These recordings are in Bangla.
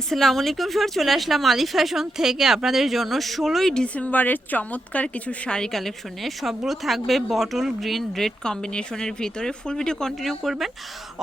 আসসালামু আলাইকুম স্যার চলে আসলাম আলি ফ্যাশন থেকে। আপনাদের জন্য ষোলোই ডিসেম্বরের চমৎকার কিছু শাড়ি কালেকশনে সবগুলো থাকবে বটল গ্রিন রেড কম্বিনেশনের ভিতরে। ফুল ভিডিও কন্টিনিউ করবেন।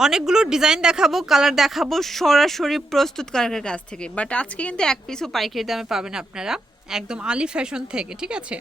অনেকগুলো ডিজাইন দেখাবো কালার দেখাবো, সরাসরি প্রস্তুতকারকের কাছ থেকে। বাট আজকে কিন্তু এক পিসও পাইকারি দামে পাবেন আপনারা একদম আলি ফ্যাশন থেকে, ঠিক আছে?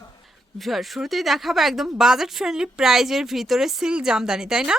শুরুতেই দেখাবো একদম বাজেট ফ্রেন্ডলি প্রাইজের ভিতরে সিল্ক জামদানি, তাই না?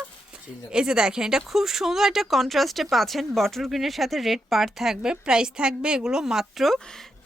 এই যে দেখেন এটা খুব সুন্দর একটা কন্ট্রাস্টে পাচ্ছেন। বটল গ্রিনের সাথে রেড পার্ট থাকবে প্রাইস থাকবে এগুলো মাত্র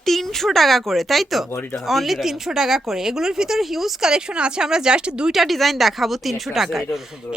তিনশো টাকা করে তাই তো? হ্যাঁ, অনলি তিনশো টাকা করে। এগুলোর ভিতরে হিউজ কালেকশন আছে আমরা জাস্ট দুইটা ডিজাইন দেখাবো তিনশো একটা আছে, টাকায়।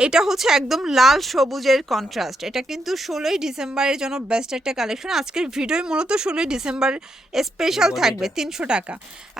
এটা হচ্ছে একদম লাল সবুজের কন্ট্রাস্ট এটা কিন্তু ষোলোই ডিসেম্বরের জন্য বেস্ট একটা কালেকশন আজকের ভিডিও মূলত ষোলোই ডিসেম্বর স্পেশাল থাকবে তিনশো টাকা।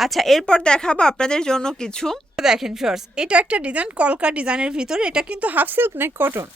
আচ্ছা এরপর দেখাবো আপনাদের জন্য কিছু দেখেন শর্টস এটা একটা ডিজাইন কলকা ডিজাইনের ভিতরে এটা কিন্তু হাফ সিল্ক না কটন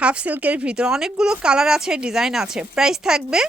হাফ সিল্কের ভিতর। অনেকগুলো কালার আছে ডিজাইন আছে। প্রাইস থাকবে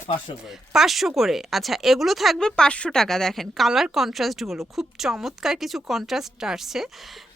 পাঁচশো করে। আচ্ছা এগুলো থাকবে পাঁচশো টাকা দেখেন। কালার কন্ট্রাস্টগুলো খুব চমৎকার কিছু কন্ট্রাস্ট আসছে।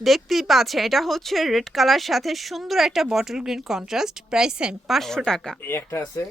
দেখতেই পাচ্ছেন এটা হচ্ছে রেড কালার সাথে সুন্দর একটা bottle green contrast price same পাঁচশো টাকা। এই একটা আছে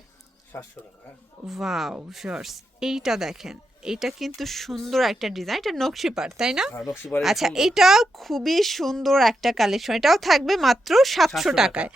টাকা হ্যাঁ। ওয়াও শর্টস এইটা দেখেন। এটা কিন্তু সুন্দর একটা ডিজাইন। এটা নকশি পার তাই না? বাড়ি আচ্ছা সুন্দর। এটা খুবই সুন্দর একটা কালেকশন এটাও থাকবে মাত্র সাতশো টাকায়।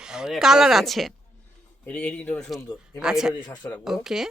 কালার আছে, আচ্ছা। ওকে।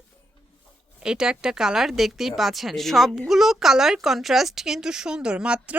এটা একটা কালার দেখতেই পাচ্ছেন। সবগুলো কালার কন্ট্রাস্ট কিন্তু সুন্দর। মাত্র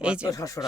এই যে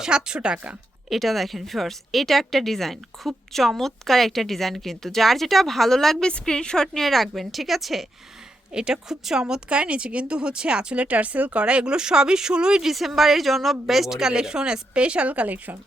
সাতশো টাকা। এটা দেখেন শর্টস এটা একটা ডিজাইন। খুব চমৎকার একটা ডিজাইন কিন্তু। যার যেটা ভালো লাগবে স্ক্রিনশট নিয়ে রাখবেন ঠিক আছে? এটা খুব চমৎকার নিচে কিন্তু হচ্ছে আঁচলে টার্সেল করা। এগুলো সবই ষোলোই ডিসেম্বরের জন্য best collection special collection.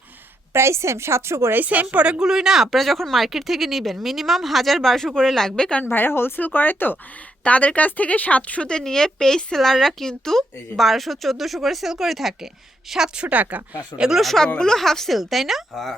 Price same সাতশো করে। এই সেম প্রোডাক্টগুলোই না আপনারা যখন মার্কেট থেকে নেবেন মিনিমাম হাজার বারোশো করে লাগবে। কারণ ভাইরা হোলসেল করে তো। তাদের কাছ থেকে সাতশোতে নিয়ে পেজ সেলাররা কিন্তু বারোশো চোদ্দশো করে সেল করে থাকে। সাতশো টাকা। এগুলো সবগুলো হাফ সেল তাই না? হ্যাঁ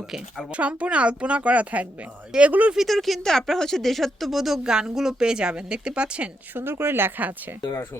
ওকে সম্পূর্ণ আলপনা করা থাকবে। হ্যাঁ, এগুলোর ভিতর কিন্তু আপনারা হচ্ছে দেশাত্মবোধক গানগুলো পেয়ে যাবেন। দেখতে পাচ্ছেন? সুন্দর করে লেখা আছে।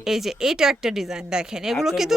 এই যে এটা একটা ডিজাইন দেখেন। এগুলো কিন্তু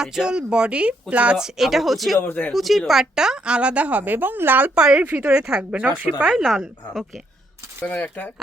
আঁচল বডি প্লাস এটা হচ্ছে দেখেন, কুচির পাটটা আলাদা হবে এবং লাল পাড়ের ভিতরে থাকবে। নকশি পাড় লাল। হ্যাঁ। ওকে একটা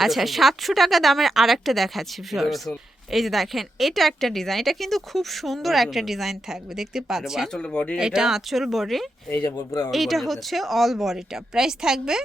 আচ্ছা সাতশো টাকা দামের আর একটা দেখাচ্ছি। এই যে দেখেন এটা একটা ডিজাইন এটা কিন্তু খুব সুন্দর একটা ডিজাইন থাকবে দেখতে পাচ্ছেন? এটা এটা? আঁচল বডি এইটা body হচ্ছে অল বডিটা প্রাইস থাকবে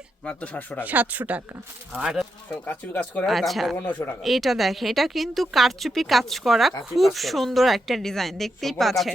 সাতশো টাকা। সাতশো টাকা। আর এটা সব কাচুপি কাজ করে দাম আচ্ছা। পড়বে নশো টাকা। এটা দেখে এটা কিন্তু কারচুপি কাজ করা খুব সুন্দর একটা ডিজাইন দেখতেই পাচ্ছেন।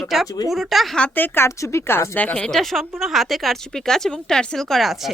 এটা পুরোটা হাতে কারচুপি কাজ দেখেন এটা সম্পূর্ণ হাতে কারচুপি কাজ এবং টার্সেল করা আছে।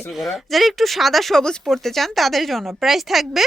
যারা একটু সাদা সবুজ পড়তে চান তাদের জন্য। প্রাইস থাকবে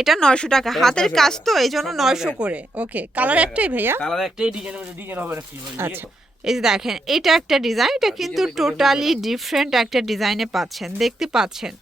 এটা নয়শো টাকা। হাতের কাজ। তো এই জন্য নয়শো করে। ওকে কালার একটাই ভাইয়া। কালার একটাই ডিজাইন ডিজাইন হবে না আচ্ছা এই যে দেখেন এটা একটা ডিজাইন এটা কিন্তু টোটালি ডিফারেন্ট একটা ডিজাইনে পাচ্ছেন দেখতে পাচ্ছেন।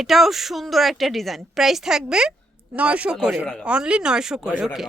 এটাও সুন্দর একটা ডিজাইন প্রাইস থাকবে নয়শো 900 করে অনলি নয়শো করে ওকে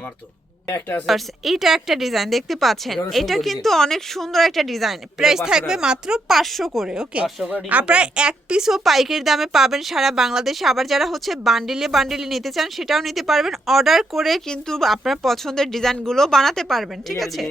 তো একটা ডিজাইন দেখতে পাচ্ছেন। এটা কিন্তু অনেক সুন্দর একটা ডিজাইন প্রাইস থাকবে মাত্র পাঁচশো করে ওকে 500 আপনারা। এক পিসও পাইকারি দামে পাবেন সারা বাংলাদেশে। আবার যারা হচ্ছে বান্ডিলে বান্ডিলে নিতে চান সেটাও নিতে পারবেন। অর্ডার করে কিন্তু আপনার পছন্দের ডিজাইনগুলো বানাতে পারবেন ঠিক আছে।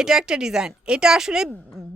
এটা একটা ডিজাইন এটা আসলে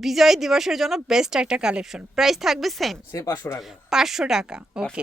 বিজয় দিবসের জন্য বেস্ট একটা কালেকশন প্রাইস থাকবে সেম পাঁচশো টাকা। পাঁচশো টাকা ওকে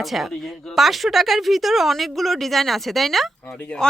আচ্ছা পাঁচশো টাকার ভিতরে অনেকগুলো ডিজাইন আছে তাই না?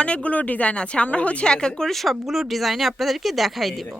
অনেকগুলো ডিজাইন আছে। আমরা হচ্ছে এক এক করে সবগুলো ডিজাইনে আপনাদেরকে দেখাই দিব।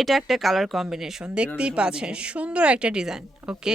এটা একটা কালার কম্বিনেশন দেখতেই পাচ্ছেন সুন্দর একটা ডিজাইন ওকে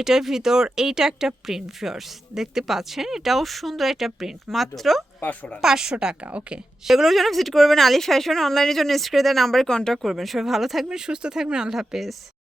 এটার ভিতর এইটা একটা প্রিন্ট ফিয়ার্স দেখতে পাচ্ছেন? এটাও সুন্দর একটা প্রিন্ট মাত্র পাঁচশো টাকা। পাঁচশো টাকা ওকে সেগুলোর জন্য ভিজিট করবেন আলি ফ্যাশন অনলাইনের জন্য স্ক্রিনে নাম্বারে কন্ট্যাক্ট করবেন। সবাই ভালো থাকবেন সুস্থ থাকবেন আল্লাহ হাফেজ।